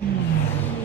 うん